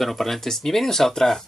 hispanoparlantes. Bienvenidos a otra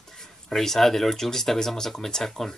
revisada de Lord Jules. Esta vez vamos a comenzar con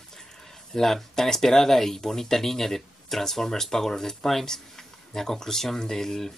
la tan esperada y bonita línea de Transformers Power of the Primes. La conclusión de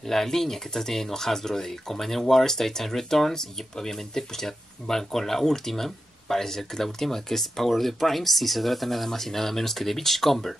la línea que está teniendo Hasbro de Commander Wars, Titan Returns. Y obviamente pues ya van con la última. Parece ser que es la última, que es Power of the Primes. Si se trata nada más y nada menos que de Beachcomber.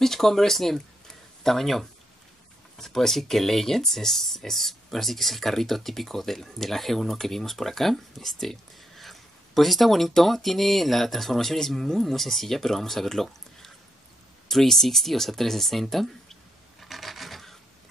Beachcomber es de tamaño se puede decir que Legends es así que es el carrito típico de, la G1 que vimos por acá. Este, pues está bonito, tiene la transformación es muy muy sencilla, pero vamos a verlo 360, o sea 360.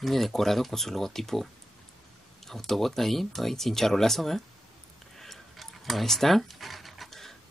Viene decorado con su logotipo Autobot ahí, ahí sin charolazo, Ahí está.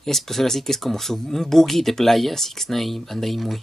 Es pues ahora sí que es como su, un buggy de playa, así que ahí, anda ahí muy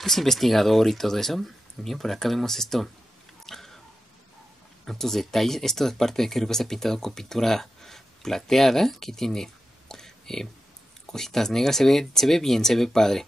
pues investigador y todo eso. Bien, por acá vemos esto estos detalles. Esto es parte de que está pintado con pintura plateada. Aquí tiene eh, cositas negras. Se ve, se ve bien, se ve padre.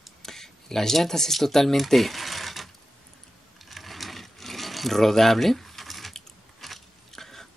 Las llantas es totalmente rodable.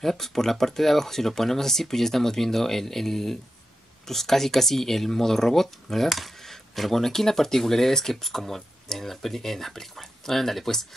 Pues por la parte de abajo, si lo ponemos así, pues ya estamos viendo el, pues casi casi el modo robot, ¿verdad? Pero bueno, aquí la particularidad es que pues como en la, en la película, ándale pues,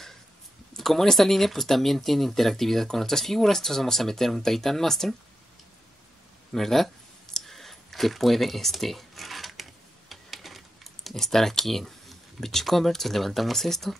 como en esta línea, pues también tiene interactividad con otras figuras. Entonces vamos a meter un Titan Master. ¿Verdad? Que puede este, estar aquí en Beachcomber. Entonces levantamos esto.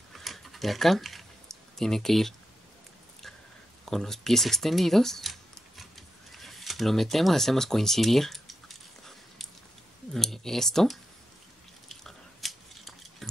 De acá. Tiene que ir con los pies extendidos. Lo metemos, hacemos coincidir eh, esto.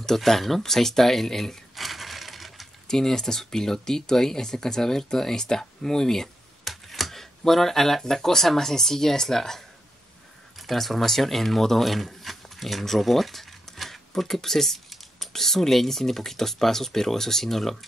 Total, ¿no? Pues ahí está el tiene hasta su pilotito ahí. Ahí se alcanza a ver. Ahí está. Muy bien. Bueno, la, cosa más sencilla es la transformación en modo en, robot. Porque pues es, pues Legends, tiene poquitos pasos, pero eso sí no lo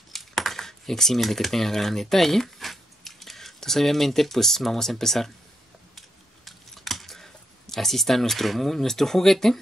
exime de que tenga gran detalle. Entonces obviamente pues vamos a empezar. Así está nuestro, nuestro juguete.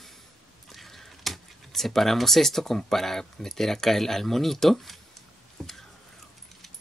Separamos esto como para meter acá el, al monito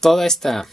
toda esta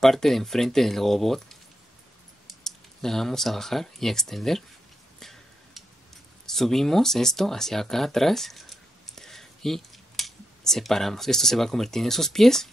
parte de enfrente del robot la vamos a bajar y a extender. Subimos esto hacia acá atrás y separamos. Esto se va a convertir en sus pies.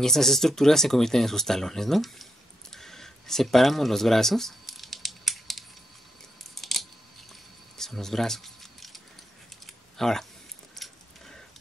Y estas estructuras se convierten en sus talones ¿no? separamos los brazos. Son los brazos. Ahora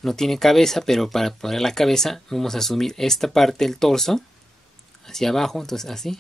no tiene cabeza, pero para poner la cabeza vamos a subir esta parte del torso hacia abajo, entonces así.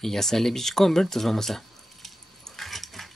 Y ya sale Beachcomber, entonces vamos a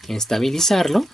estabilizarlo.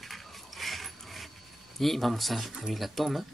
Y vamos a abrir la toma.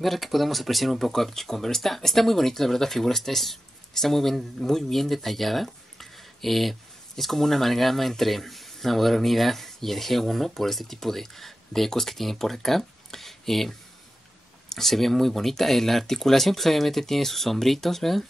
Ver que podemos apreciar un poco a Beachcomber. Está, está muy bonito, la verdad, la figura está, es, está muy, bien, muy bien detallada. Eh, es como una amalgama entre la modernidad y el G1 por este tipo de, de ecos que tiene por acá. Eh, se ve muy bonita. Eh, la articulación, pues obviamente tiene sus sombritos, ¿verdad?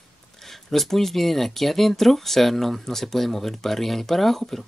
Los puños vienen aquí adentro, o sea, no, no se puede mover para arriba ni para abajo, pero.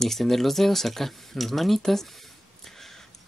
Y extender los dedos acá, las manitas,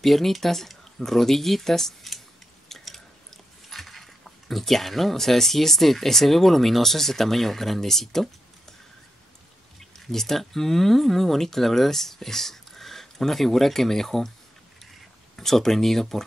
piernitas, rodillitas. Y ya, ¿no? O sea, si este, se ve voluminoso, ese tamaño grandecito. Y está muy, muy bonito, la verdad es, es una figura que me dejó sorprendido por,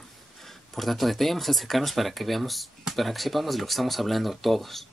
por tanto detalle. Vamos a acercarnos para que veamos, para que sepamos de lo que estamos hablando todos.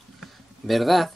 ¿Verdad?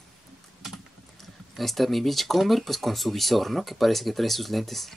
Ahí está mi Beachcomber, pues con su visor, ¿no? Que parece que trae sus lentes.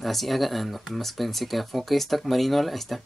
Así, haga, ah, no, más pensé que enfoque esta marinola, ahí está.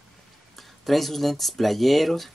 Trae sus lentes playeros.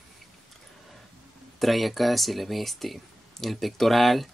Trae acá, se le ve este, el pectoral.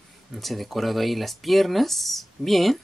Se decorado ahí las piernas. Bien.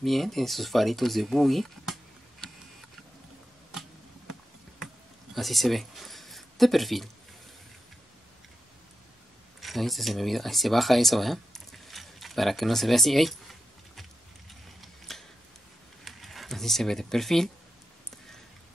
Bien, tiene sus faritos de buggy. Así se ve. De perfil. Ahí se baja eso, ¿eh? Para que no se vea así. Ahí. Así se ve de perfil.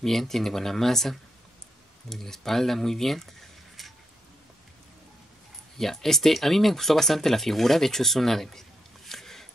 Bien, tiene buena masa. En la espalda, muy bien. Ya, este, a mí me gustó bastante la figura. De hecho, es una de mis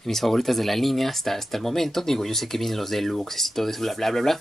mis favoritas de la línea hasta, hasta el momento. Digo, yo sé que vienen los deluxe y todo eso, bla, bla, bla, bla.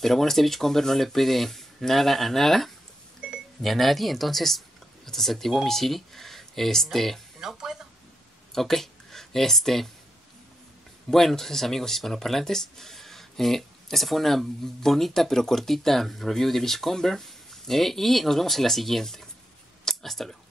Pero bueno, este Beachcomber no le pide nada a nada, ni a nadie. Entonces, hasta se activó mi Siri. Este. No, no puedo. Ok. Este. Bueno, entonces amigos hispanoparlantes. Eh, esta fue una bonita pero cortita review de Beachcomber. Eh, y nos vemos en la siguiente. Hasta luego.